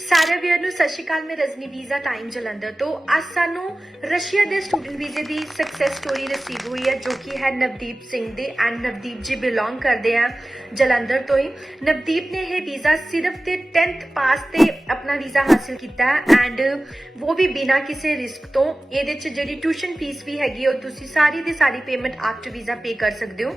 ਸਾਰੇ ਵੀਰ ਨੂੰ ਸਤਿ ਸ਼੍ਰੀ ਅਕਾਲ, ਮੈਂ ਰਜਨੀ ਵੀਜ਼ਾ ਟਾਈਮ ਜਲੰਧਰ ਤੋਂ। ਅੱਜ ਸਾਨੂੰ ਰਸ਼ੀਆ ਦੇ ਸਟੂਡੈਂਟ ਵੀਜ਼ੇ ਦੀ ਸਕਸੈਸ ਸਟੋਰੀ ਰਿਸੀਵ ਹੋਈ ਹੈ, ਜੋ ਕਿ ਹੈ ਨਵਦੀਪ ਸਿੰਘ ਦੇ ਐਂਡ ਨਵਦੀਪ ਜੀ ਬਿਲੋਂਗ ਕਰਦੇ ਆ ਜਲੰਧਰ ਤੋਂ ਹੀ। ਨਵਦੀਪ ਨੇ ਇਹ ਵੀਜ਼ਾ ਸਿਰਫ ਤੇ 10th ਪਾਸ ਤੇ ਆਪਣਾ ਵੀਜ਼ਾ ਹਾਸਿਲ ਕੀਤਾ ਐਂਡ ਉਹ ਵੀ ਬਿਨਾਂ ਕਿਸੇ ਰਿਸਕ ਤੋਂ ਇਹਦੇ ਚ ਜਿਹੜੀ ਟਿਊਸ਼ਨ ਫੀਸ ਵੀ ਹੈਗੀ, ਉਹ ਤੁਸੀਂ ਸਾਰੀ ਦੀ ਸਾਰੀ ਪੇਮੈਂਟ ਆਫਟਰ ਵੀਜ਼ਾ ਪੇ ਕਰ ਸਕਦੇ ਹੋ।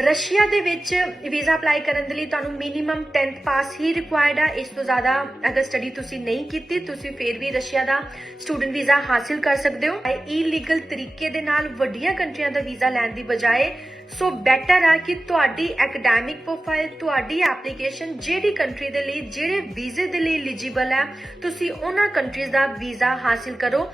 ਰਸ਼ੀਆ ਦੇ ਵਿੱਚ ਵੀਜ਼ਾ ਅਪਲਾਈ ਕਰਨ ਦੇ ਲਈ ਤੁਹਾਨੂੰ ਮਿਨੀਮਮ 10th ਪਾਸ ਹੀ ਰਿਕੁਆਇਰਡ ਆ। ਇਸ ਤੋਂ ਜ਼ਿਆਦਾ ਅਗਰ ਸਟੱਡੀ ਤੁਸੀਂ ਨਹੀਂ ਕੀਤੀ, ਤੁਸੀਂ ਫੇਰ ਵੀ ਰਸ਼ੀਆ ਦਾ ਸਟੂਡੈਂਟ ਵੀਜ਼ਾ ਹਾਸਿਲ ਕਰ ਸਕਦੇ ਹੋ। ਇਲੀਗਲ ਤਰੀਕੇ ਦੇ ਨਾਲ ਵੱਡੀਆਂ ਕੰਟਰੀਆਂ ਦਾ ਵੀਜ਼ਾ ਲੈਣ ਦੀ ਬਜਾਏ ਸੋ ਬੈਟਰ ਆ ਕਿ ਤੁਹਾਡੀ ਐਕੈਡੈਮਿਕ ਪ੍ਰੋਫਾਈਲ ਤੁਹਾਡੀ ਐਪਲੀਕੇਸ਼ਨ ਜਿਹੜੀ ਕੰਟਰੀ ਦੇ ਲਈ, ਜਿਹੜੇ ਵੀਜ਼ੇ ਦੇ ਲਈ ਐਲੀਜੀਬਲ ਹੈ ਤੁਸੀਂ ਉਹਨਾਂ ਕੰਟਰੀਜ਼ ਦਾ ਵੀਜ਼ਾ ਹਾਸਿਲ ਕਰੋ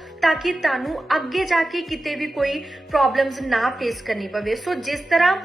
ਤਾਂ ਕਿ ਤੁਹਾਨੂੰ ਅੱਗੇ ਜਾ ਕੇ ਕਿਤੇ ਵੀ ਕੋਈ ਪ੍ਰੋਬਲਮਸ ਨਾ ਫੇਸ ਕਰਨੀ ਪਵੇ। ਸੋ ਜਿਸ ਤਰ੍ਹਾਂ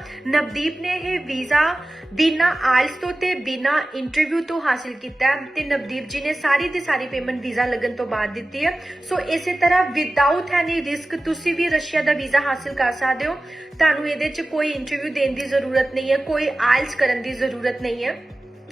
ਨਵਦੀਪ ਨੇ ਇਹ ਵੀਜ਼ਾ ਬਿਨਾ ਆਇਲਸ ਤੋਂ ਤੇ ਬਿਨਾ ਇੰਟਰਵਿਊ ਤੋਂ ਹਾਸਿਲ ਕੀਤਾ ਤੇ ਨਵਦੀਪ ਜੀ ਨੇ ਸਾਰੀ ਦੀ ਸਾਰੀ ਪੇਮੈਂਟ ਵੀਜ਼ਾ ਲੱਗਣ ਤੋਂ ਬਾਅਦ ਦਿੱਤੀ ਹੈ। ਸੋ ਇਸੇ ਤਰ੍ਹਾਂ ਵਿਦਆਊਟ ਐਨੀ ਰਿਸਕ ਤੁਸੀਂ ਵੀ ਰਸ਼ੀਆ ਦਾ ਵੀਜ਼ਾ ਹਾਸਿਲ ਕਰ ਸਕਦੇ ਹੋ। ਤੁਹਾਨੂੰ ਇਹਦੇ 'ਚ ਕੋਈ ਇੰਟਰਵਿਊ ਦੇਣ ਦੀ ਜ਼ਰੂਰਤ ਨਹੀਂ ਹੈ, ਕੋਈ ਆਇਲਸ ਕਰਨ ਦੀ ਜ਼ਰੂਰਤ ਨਹੀਂ ਹੈ।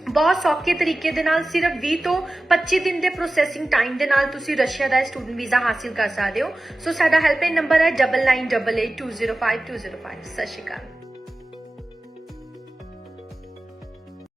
ਬਹੁਤ ਸੌਖੇ ਤਰੀਕੇ ਦੇ ਨਾਲ ਸਿਰਫ 20 ਤੋਂ 25 ਦਿਨ ਦੇ ਪ੍ਰੋਸੈਸਿੰਗ ਟਾਈਮ ਦੇ ਨਾਲ ਤੁਸੀਂ ਰਸ਼ੀਆ ਦਾ ਸਟੂਡੈਂਟ ਵੀਜ਼ਾ ਹਾਸਿਲ ਕਰ ਸਕਦੇ ਹੋ। ਸੋ ਸਾਡਾ ਹੈਲਪਲਾਈਨ ਨੰਬਰ ਹੈ 9988205205 ਸਤਿ ਸ਼੍ਰੀ ਅਕਾਲ।